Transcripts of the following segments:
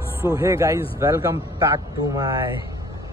So hey guys welcome back to my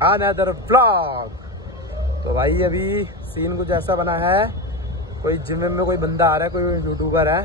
another vlog तो भाई, अभी सीन कुछ ऐसा बना है, कोई जिम में कोई बंदा आ रहा है, कोई यूट्यूबर है।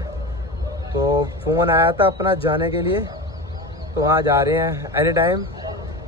तो फ़ोन आया था अपना जाने के लिए तो वहाँ जा रहे हैं एनी टाइम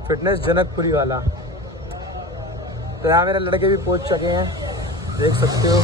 फिटनेस जनकपुरी वाला। तो यहाँ मेरे लड़के भी पहुँच चुके हैं, देख सकते हो।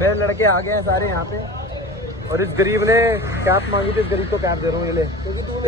मेरे लड़के आ गए हैं सारे यहाँ पे। और इस गरीब ने कैप मांगी थी इस गरीब को कैप दे रहा हूँ ये ले।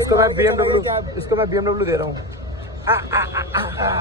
इसको मैं बीएमडब्ल्यू इसको मैं बीएमडब्ल्यू दे रहा हूँ।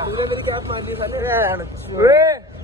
तूने मेरी कैप मार ली साले। वे,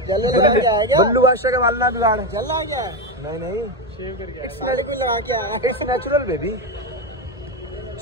जल्दी लगा के आया क्या? बल्लू बादशाह का वाल ना बिगाड़ नहीं नहीं। भी इट्स नेचुरल बेबी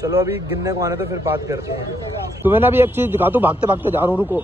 चलो अभी गिनने को आने तो फिर बात करते हैं। तुम्हें ना अभी एक चीज़ दिखा तू भागते भागते जा रहा हूँ रुको।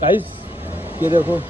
गाइस ये देखो।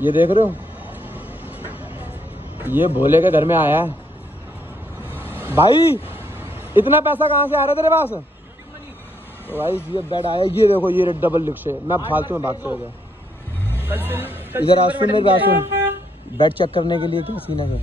ये देख रहे हो? ये भोले के घर में आया। भाई इतना पैसा कहाँ से आ रहा तेरे पास? तो भाई ये बेड आया। ये देखो ये डबल रिक्शे मैं फालतू में भागते हो गया इधर आज सुन मेरी सुन। बेड चेक करने के लिए तो सीना है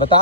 बता।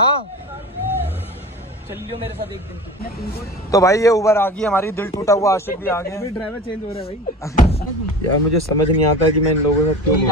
चलियो मेरे साथ एक दिन तो भाई ये उबर आ गई हमारी दिल टूटा हुआ आशिक भी आ गया। ड्राइवर चेंज हो रहा है भाई। यार मुझे समझ नहीं आता कि मैं इन लोगों से क्यों हूँ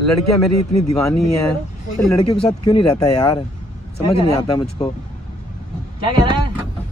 लड़कियाँ मेरी इतनी दीवानी है ये लड़कियों के साथ क्यों नहीं रहता यार? समझ नहीं आता मुझको। क्या कह रहा है?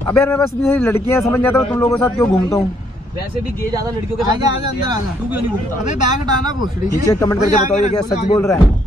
अब यार मेरे पास इतनी सारी लड़कियाँ समझ नहीं आता मैं तुम लोगों के साथ क्यों घूमता हूँ? वैसे भी गे ज़्यादा लड़कियों के साथ अंदर आजा तू क्यों नहीं घूमता? अबे बैग हटाना भोसड़ी नीचे कमेंट करके बताओ क्या सच बोल रहा है।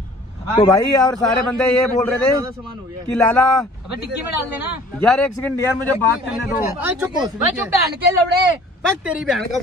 तो भाई और सारे बंदे ये बोल रहे थे कि लाला अबे टिक्की में डाल देना। यार एक सेकंड यार मुझे बात करने दो। चुप चुप बहन के लौड़े। भाई तेरी बहन का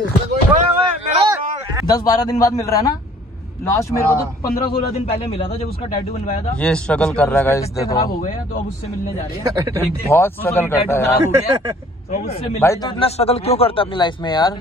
दस बारह दिन बाद मिल रहा है ना? लास्ट मेरे को तो पंद्रह सोलह दिन पहले मिला था जब उसका टैटू बनवाया था। ये स्ट्रगल कर रहा है खराब हो गए तो अब उससे मिलने जा रहे हैं। बहुत तो स्ट्रगल करता है। हो तो अब उससे भाई तू इतना स्ट्रगल क्यों करता है अपनी लाइफ में यार?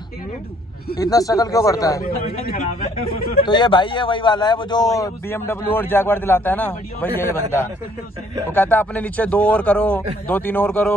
इतना स्ट्रगल क्यों करता है? तो ये भाई है वही वाला है वो जो BMW और जैगवार दिलाता है ना वही यही बंदा। वो कहता है अपने नीचे दो और करो दो तीन और करो।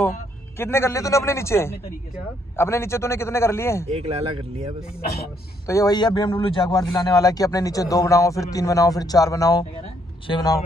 कितने कर लिए तूने अपने नीचे? अपने नीचे तूने कितने कर लिए? एक लाला कर लिया बस। तो ये वही है बीएमडब्ल्यू जगवार दिलाने वाला कि अपने नीचे दो बनाओ फिर तीन बनाओ फिर चार बनाओ। छह बनाओ।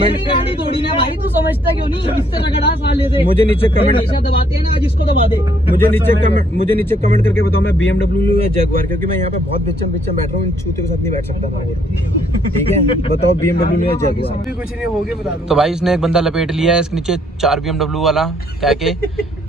मेरी गाड़ी थोड़ी ना भाई तू समझता क्यों नहीं? इससे रगड़ा साले से मुझे नीचे कमेंट दबाते हैं ना आज इसको दबा दे। मुझे नीचे कमेंट मुझे नीचे कमेंट करके बताओ मैं BMW लूँ या जैगवार क्योंकि मैं यहाँ पे बहुत बिचम बिचम बैठ रहा हूँ इन छूते के साथ नहीं बैठ सकता मैं ठीक है? बताओ BMW लूँ या जैगवार कुछ नहीं हो गया तो भाई इसने एक बंदा लपेट लिया है इसके नीचे चार BMW वाला कह के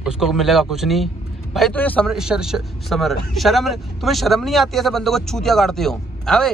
उसको मिलेगा कुछ नहीं। भाई तो ये समर शर, शर, समर शर्म तुम्हें शर्म नहीं आती ऐसे बंदों को चूतिया काटते हो? अरे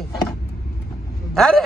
अरे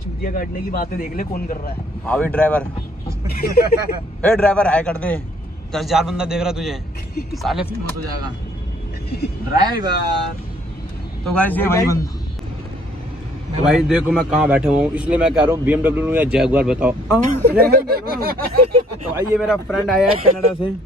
चूतिया काटने की बातें देख ले कौन कर रहा है। हाँ भी ड्राइवर ए ड्राइवर हाय कर दे। दस हज़ार बंदा देख रहा तुझे। साले फ़ेमस हो जाएगा। ड्राइवर तो गाइस ये भाई? बंदा। तो भाई देखो मैं कहाँ बैठे हूँ। इसलिए मैं कह रहा हूँ BMW लूँ या जैगुआर बताओ। तो भाई ये मेरा फ्रेंड आया है कनाडा से।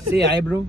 से हाय ब्रो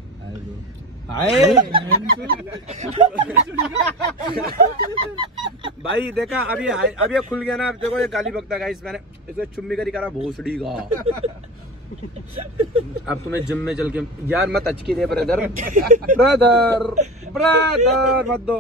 भाई। देखा अभी अभी खुल गया ना देखो ये गाली बकता गाइस मैंने इसे चुम्मी करी करा भोसड़ी का अब तुम्हें जिम में चल के, यार, मत अचकी दे ब्रदर ब्रदर ब्रदर मत दो।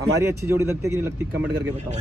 हमारी अच्छी जोड़ी लगती है कि नहीं लगती कमेंट करके बताओ।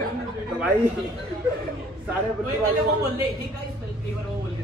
तो भाई सारे पहले वो बोल दे एक बार वो बोल दे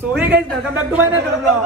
so hey guys welcome back to my another vlog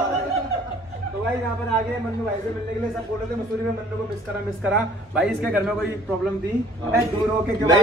तो भाई यहाँ पर आ गए मन्नू भाई से मिलने के लिए सब बोल रहे थे मसूरी में मन्नू को मिस करा मिस करा। भाई इसके घर में कोई प्रॉब्लम थी? मैं दूर होके क्यों हूँ?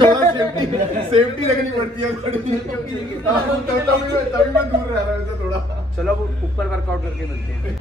थोड़ा सेफ्टी सेफ्टी रखनी पड़ती है थोड़ी। हाँ, तभी मैं दूर रह रहा हूँ थोड़ा। चलो ऊपर वर्कआउट करके मिलते हैं।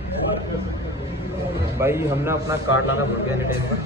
भाई हमने अपना कार्ड लाना भूल गया टाइम पर।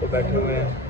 तो बैठे हुए हैं।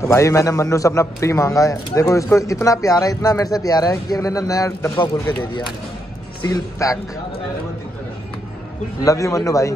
तो भाई मैंने मन्नू से अपना फ्री मांगा है। देखो, इसको इतना प्यारा है, इतना मेरे से प्यारा है कि अगले ने नया डब्बा खोल के दे दिया। Seal pack love you Mannu भाई।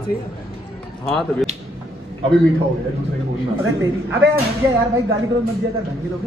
हाँ तो अभी मीठा हो गया दूसरे के में अरे तेरी अबे यार जा यार भाई गाली गलौज मत दिया कर ढंग की लोग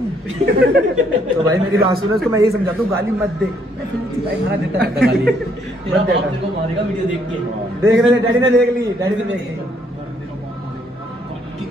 तो भाई मेरी बात सुनो इसको मैं यही समझाता हूँ गाली मत दे। भाई खाना देता रहता है गाली। तेरा मत दे बाप तेरे को मारेगा वीडियो देख के। देख रहे डैडी ने देख ली डैडी ने देख ली।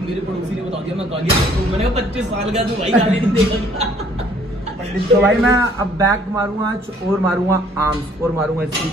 मेरे पड़ोसी ने बता दिया मैं गाली मैंने कहा पच्चीस साल का तू भाई गाली नहीं देगा। क्या तो भाई मैं अब बैक मारूँगा आज और मारूँगा आर्म्स और मारूँगा इसकी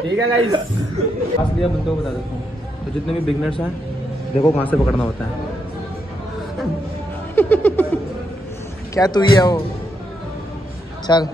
ठीक है गाइस असली अब बंदों को बता देता हूँ। तो जितने भी बिगनर्स हैं देखो कहाँ से पकड़ना होता है। क्या तू ही है? वो चल।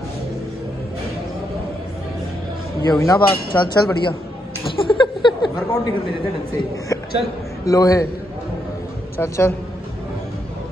ये हुई ना बात। चल चल बढ़िया। वर्कआउट नहीं करने देते ढंग से। चल। लोहे। चल चल।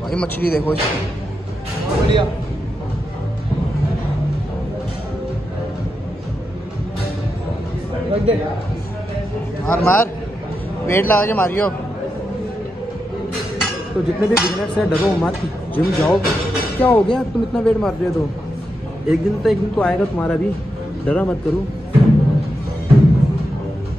भाई मछली देखो इसकी मार मार वेट लगा के मारियो तो जितने भी बिज़नेस है डरो मत। जिम जाओ। क्या हो गया? तुम इतना वेट मार रहे हो तो। एक दिन तो एक दिन तो आएगा तुम्हारा भी। डरा मत करो।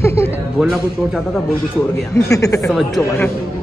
बोलना कुछ और चाहता था बोल कुछ और गया। समझो भाई।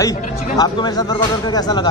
भाई आपको मेरे साथ वर्कआउट करके कैसा लगा?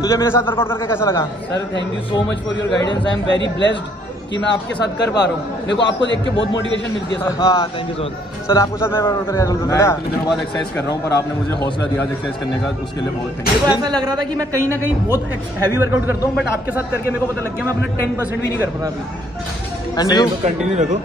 तुझे मेरे साथ वर्कआउट करके कैसा लगा? Sir thank you so much for your guidance I am very blessed कि मैं आपके साथ कर पा रहा हूँ। देखो आपको देख के बहुत मोटिवेशन मिलती है सर हाँ thank you so much sir आपको साथ मैं वर्कआउट करके कैसा दिनों बाद एक्सरसाइज कर रहा हूँ पर आपने मुझे हौसला दिया एक्सरसाइज करने का उसके लिए बहुत थैंक को ऐसा लग रहा था कि मैं कहीं ना कहीं बहुत हैवी वर्कआउट करता हूँ बट आपके साथ करके मेरे को पता लग गया मैं अपना टेन परसेंट भी नहीं कर पा रहा अभी एंड कंटिन्यू रखो।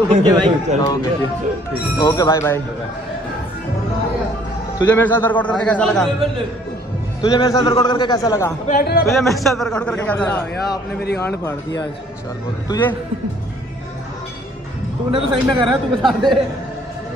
ओके भाई ओके ओके बाय बाय तुझे मेरे साथ वर्कआउट करके कैसा लगा? तुझे मेरे साथ वर्कआउट करके कैसा लगा? तुझे मेरे साथ वर्कआउट करके कैसा लगा? यार आपने मेरी गांड फाड़ दी आज। चल बोल। तुझे? तूने तो सही में करा तू बता दे।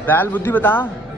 बैल बुद्धि बता।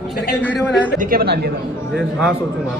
वीडियो बना दिखे बना लिया था? हाँ सोचूँगा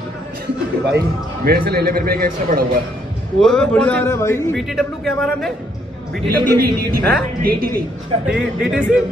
भाई मेरे से ले ले मेरे पे एक एक्स्ट्रा पड़ा हुआ है। वो बढ़िया रहा भाई। बीटीडब्ल्यू क्या हमारा हमने? DTV, हैं? DTV डीटीसी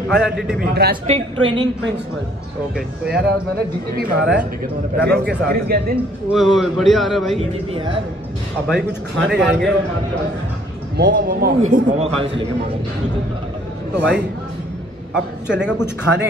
अच्छा DTP drastic training principal okay तो यार आज मैंने डीटीपी मारा है बैलों के साथ। ओए ओए बढ़िया आ रहा है भाई। यार। अब भाई कुछ खाने जाएँगे। मोमो मोमो। मोमो खाने चलेंगे मोमो। तो भाई अब चलेगा कुछ खाने।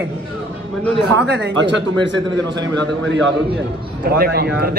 खा के अच्छा तू मेरे से इतने दिनों से नहीं मिला था मेरी याद होगी है। बहुत आई यार।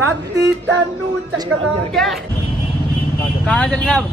कर दे काम राती तनु चक्कर के। कहाँ चलना अब?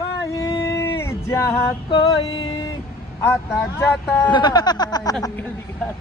वहीं जहाँ कोई आता जाता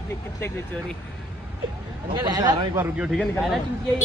कितने की चोरी अंकल वापस आ रहा ना एक बार रुकियो ठीक है है ये।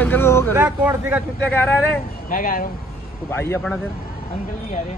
अंकल को वो कर कौन सी का चुत्ते कह रहा है रे? मैं कह रहा हूँ। तो भाई अपना फिर। अंकल नहीं कह रहे।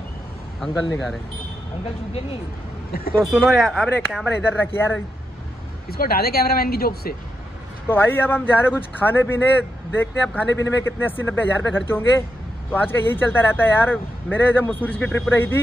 अंकल नहीं कह रहे। अंकल चूतिया नहीं। तो सुनो यार अब रे कैमरा इधर रख यार। इसको हटा दे कैमरामैन की जॉब से। तो भाई अब हम जा रहे हैं कुछ खाने पीने। देखते हैं अब खाने पीने में कितने अस्सी नब्बे हज़ार रुपये खर्च होंगे। तो आज का यही चलता रहता है यार। मेरे जब मसूरी की ट्रिप रही थी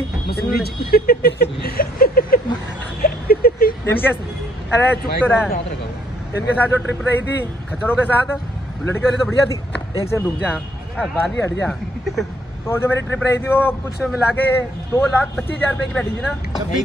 इनके अरे चुप तो रहा। इनके साथ जो ट्रिप रही थी खच्चरों के साथ लड़की वाली तो बढ़िया थी। एक सेकंड रुक जा। वाली हट जा। तो जो मेरी ट्रिप रही थी वो कुछ मिला के दो लाख पच्चीस हज़ार रुपए की बैठी थी ना।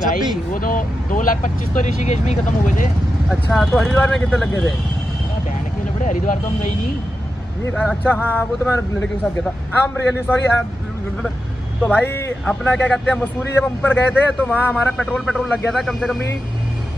भाई वो तो दो लाख पच्चीस तो ऋषिकेश में ही खत्म हो गए थे। अच्छा तो हरिद्वार में कितने लगे थे? बहन के लबड़े हरिद्वार तो हम गई नहीं। ये अच्छा हाँ वो तो मैं लड़के के साथ गया था। आई एम रियली सॉरी तो भाई अपना क्या कहते हैं मसूरी जब हम ऊपर गए थे तो वहाँ हमारा पेट्रोल पेट्रोल लग गया था कम से कम भी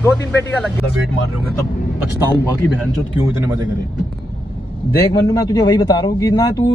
दो तीन पेटी का लग गया। वेट मार रहे होंगे तब पछताऊँगा कि बहन चोद क्यों इतने मज़े करे। देख मन्नू मैं तुझे वही बता रहा हूँ कि ना तू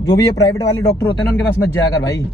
जो भी ये प्राइवेट वाले डॉक्टर होते हैं ना उनके पास मत जाया कर भाई।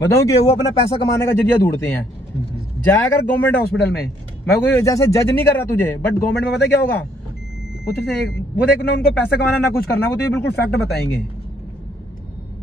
बताऊँ कि वो अपना पैसा कमाने का ज़रिया ढूंढते हैं। जाया कर गवर्नमेंट हॉस्पिटल में। मैं कोई जैसे जज नहीं कर रहा तुझे बट गवर्नमेंट में पता क्या होगा? वो तुझे वो देख ना उनको पैसा कमाना ना कुछ करना वो तुझे बिल्कुल फैक्ट बताएँगे।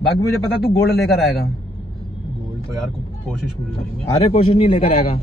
बाकी मुझे पता तू गोल्ड लेकर आएगा। गोल्ड तो यार कोशिश पूरी करेंगे। अरे कोशिश नहीं लेकर आएगा।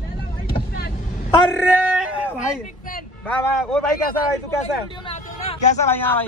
अरे! भाई वाह वाह ओ भाई कैसा भाई तू कैसा है? कैसा भाई हाँ भाई?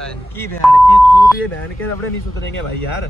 बहन की बहन की चूत ये बहन के लबड़े नहीं सुधरेंगे भाई यार।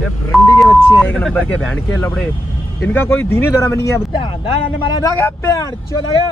ये रंडी के बच्चे हैं एक नंबर के बहन के लबड़े इनका कोई दीनी धर्म नहीं है। लगा चो लगा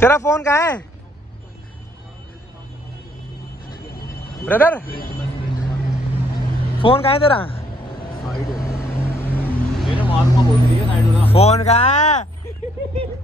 तेरा फ़ोन कहा है? ब्रदर फ़ोन कहा है तेरा? मैंने मारूँगा बोल रही साइड रहा फ़ोन कहाँ फ़ोन कहाँ है?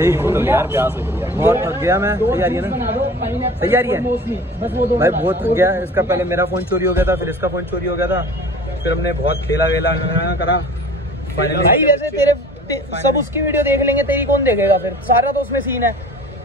भाई। है बहुत थक गया मैं। सही आ रही है ना? सही आ रही है? भाई बहुत थक गया। इसका पहले मेरा फ़ोन चोरी हो गया था फिर इसका फ़ोन चोरी हो गया था फिर हमने बहुत खेला वेला करा। भाई वैसे तेरे सब उसकी वीडियो देख लेंगे तेरी कौन देखेगा फिर? सारा तो उसमें सीन है।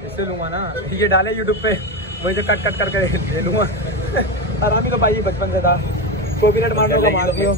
इससे लूँगा ना। ये डाले यूट्यूब पे। वही से कट कट करके ले लूँगा। आरामी तो भाई बचपन से था। कॉपीराइट मारने का मार दियो।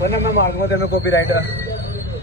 वरना मैं मार दूँगा तेरे में कॉपीराइट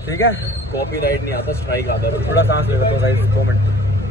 ठीक है? कॉपीराइट नहीं आता स्ट्राइक आता है। थोड़ा सांस ले लेता हूँ दो मिनट।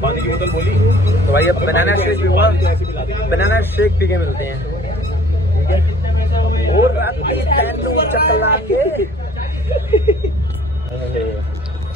पानी की बोतल बोली? तो भाई अब बनाना शेक भी हुआ। बनाना शेक पी के मिलते हैं। और रात के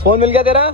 फ़ोन मिल गया तेरा?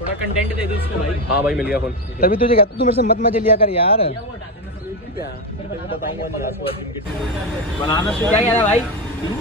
थोड़ा कंटेंट दे दो उसको भाई। हाँ भाई मिल गया फ़ोन। तभी तुझे कहता तू मेरे से मत मज़े लिया कर यार। बनाना क्या कह रहा भाई?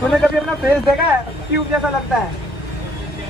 तूने कभी अपना फेस देखा है? क्यूब जैसा लगता है।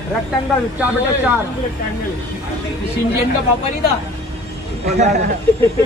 रेक्टेंगल चार बटे चार शिनचैन का पापा नहीं था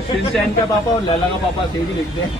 शिनचैन का पापा और लैला का पापा सेम ही लिखते हैं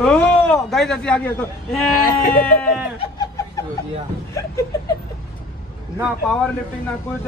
ओ गाइस ऐसी आ गई तो ना पावर लिफ्टिंग ना कुछ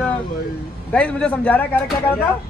गाइस मुझे समझा रहा है कह रहा क्या कह रहा था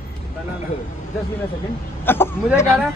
जस्ट मिनट सेकंड मुझे कह रहा है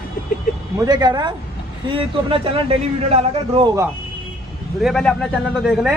मुझे कह रहा है कि तू अपना चैनल डेली वीडियो डाला कर ग्रो होगा ये पहले अपना चैनल तो देख ले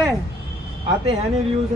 आते हैं नहीं व्यूज़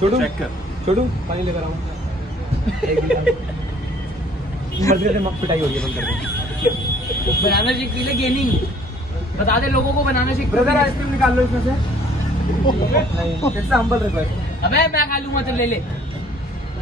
छोड़ू? चेक पानी लेकर आऊँ मर्ज़ी से मत पिटाई हो रही है बंद कर बनाना शेक पी ले गेमिंग बता दे लोगों को बनाना शेक ब्रदर आइसक्रीम निकाल लो इसमें से। नहीं। हम्बल रिक्वेस्ट अबे मैं खा लूँगा चल ले ले।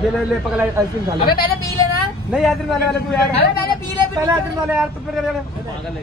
ये ले ले पकड़ आइसक्रीम खा ले। अबे पहले पी लेना। नहीं आइसक्रीम वाले वाले तू यार। अबे पहले पी ले पहले आइसक्रीम वाले यार तू फिर कर पागल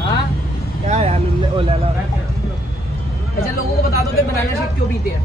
हाँ क्या यार ओ लाला अच्छा लोगों को बता दो कि बनाना शेक क्यों पीते हैं?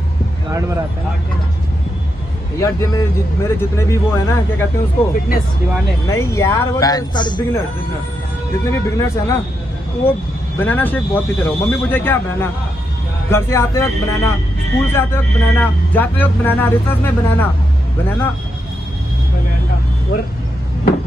गार्ड रहता है। यार जो मेरे जित, मेरे जितने भी वो है ना क्या कहते हैं उसको? फिटनेस दीवाने। नहीं यार वो बिगनर्स जितने भी बिगनर्स है ना वो बनाना शेक बहुत पीते रहो। मम्मी मुझे क्या बनाना? घर से आते वक्त बनाना स्कूल से आते वक्त बनाना जाते वक्त बनाना रिसर्च में बनाना। बनाना और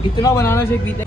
इतना बनाना शेक पीते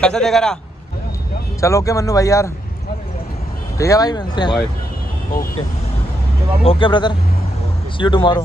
कैसा देगा रहा चलो ओके मन्नू भाई यार। ठीक है भाई मिलते हैं। Okay okay brother see you tomorrow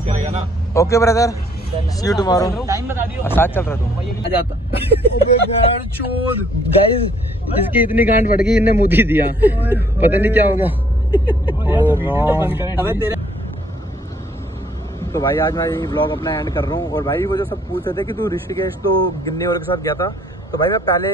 okay brother see you tomorrow time बता दियो साथ चल रहा तू। आ जाता गाइस इसकी इतनी गांड फट गई इनने मुदी दिया। पता नहीं क्या होगा। तो भाई आज मैं यही ब्लॉग अपना एंड कर रहा हूँ। और भाई वो जो सब पूछ रहे थे कि तू ऋषिकेश तो गिन्ने और के साथ गया था तो भाई मैं पहले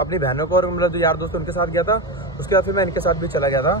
अपनी बहनों को और मतलब जो यार दोस्त उनके साथ गया था उसके बाद फिर मैं इनके साथ भी चला गया था।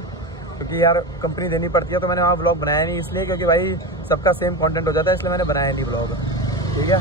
क्योंकि यार कंपनी देनी पड़ती है तो मैंने वहाँ ब्लॉग बनाया नहीं इसलिए क्योंकि भाई सबका सेम कंटेंट हो जाता है इसलिए मैंने बनाया नहीं ब्लॉग ठीक है?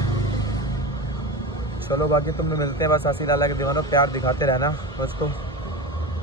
चलो बाकी तुम लोग मिलते हैं बस आसी लाला के दीवानों प्यार दिखाते रहना बस तो।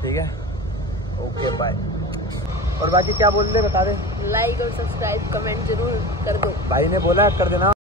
ठीक है? ओके बाय और बाकी क्या बोल रहे बता दे। लाइक और सब्सक्राइब कमेंट ज़रूर कर दो। भाई ने बोला कर देना।